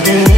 can do